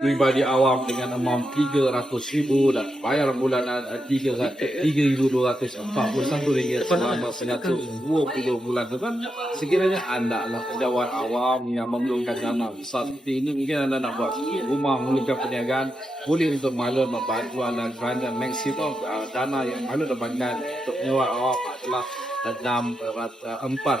pribadi awam dengan amount RM300,000 dan bayar bulanan RM3,241 selama 120 bulan depan sekiranya anda adalah pejabat awam yang memerlukan dana besar seperti ini mungkin anda nak buat rumah memerlukan perniagaan boleh untuk maklum membantu anda kerana maksimum uh, dana yang maklum dapatkan untuk pejabat awam adalah enam empat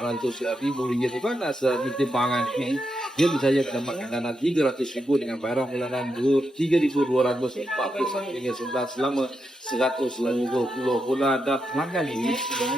ratus ribu ringgit itu kan? Sebagai timbangan ini dia bisa saja mendapatkan dana tiga ratus ribu dengan bayaran bulanan tiga ribu dua ratus empat puluh satu ringgit sebelas selama seratus dua puluh bulan. Dan pelanggan ini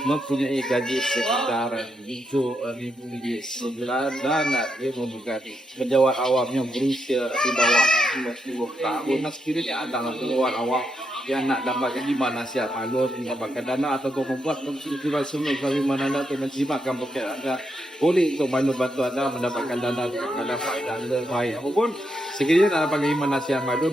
mempunyai gaji sekitar tujuh ribu ringgit sebulan dan dia membuka pejabat awam yang berusia di bawah 50 tahun. Nah sekiranya adalah pejabat awam yang nak dapatkan di mana nasihat maklum mendapatkan dana atau membuat kesimpulan semua. Kami mana anda atau menjimatkan poket anda. Boleh untuk maklum bantu anda mendapatkan dana anda faedah anda baik apapun sekiranya nak dapatkan iman nasihat maklum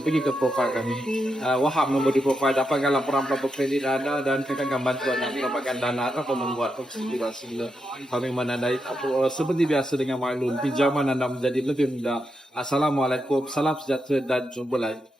pergi ke profil kami. Uh, wahab nombor di profil dapatkan laporan berapa kredit anda dan akan bantu anda mendapatkan dana atau membuat kesimpulan semula kami mana anda uh, seperti biasa dengan maklum pinjaman anda menjadi lebih mudah. Assalamualaikum salam sejahtera dan jumpa lagi